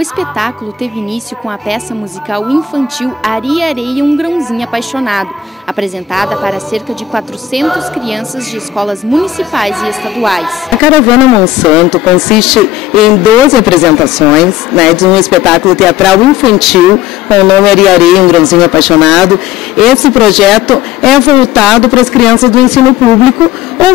O espetáculo teve início com a peça musical infantil Areia Areia Um Grãozinho Apaixonado, apresentada para cerca de 400 crianças de escolas municipais e estaduais. A Caravana Monsanto consiste em 12 apresentações né, de um espetáculo teatral infantil com o nome Areia Areia Um Grãozinho Apaixonado. Esse projeto é voltado para as crianças do ensino público ou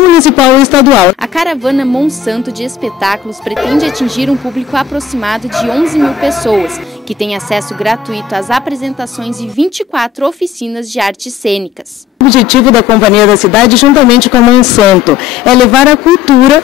municipal ou estadual. A Caravana Monsanto de Espetáculos pretende atingir um público aproximado de 11 15 mil pessoas, que têm acesso gratuito às apresentações e 24 oficinas de artes cênicas. O objetivo da Companhia da Cidade, juntamente com a Monsanto, é levar a cultura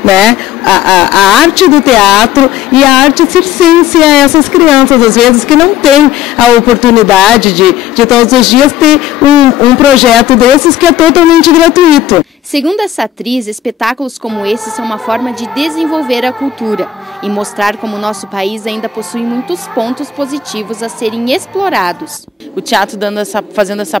né, a, a, a, arte do teatro e a arte circense a essas crianças, às vezes, que não têm a oportunidade de, de todos os dias ter um, um projeto desses que é totalmente gratuito. Segundo essa atriz, espetáculos como esse são uma forma de desenvolver a cultura e mostrar como nosso país ainda possui muitos pontos positivos a serem explorados. O teatro dando essa, fazendo essa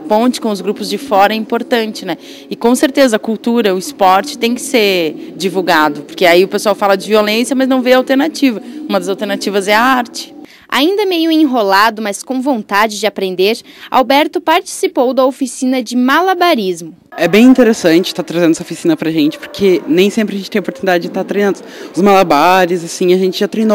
ponte com os grupos de fora é importante, né? E com certeza a cultura, o esporte tem que ser divulgado, porque aí o pessoal fala de violência, mas não vê a alternativa. Uma das alternativas é a arte. Ainda meio enrolado, mas com vontade de aprender, Alberto participou da oficina de malabarismo. É bem interessante estar tá trazendo essa oficina pra gente, porque nem sempre a gente tem a oportunidade de estar tá treinando. Os malabares, assim, a gente já treinou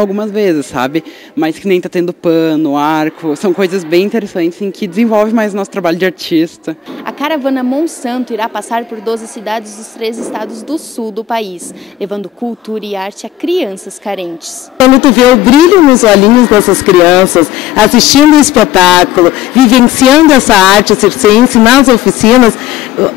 algumas vezes, sabe? Mas que nem tá tendo pano, arco, são coisas bem interessantes em que desenvolve mais o nosso trabalho de artista. A caravana Monsanto irá passar por 12 cidades dos três estados do sul do país, levando cultura e arte a crianças carentes. Quando tu vê o brilho nos olhinhos dessas crianças, assistindo o espetáculo, vivenciando essa arte circense nas oficinas,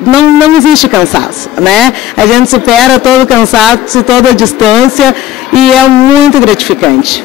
não, não existe cansaço, né? A gente supera todo o cansaço, toda a distância e é muito gratificante.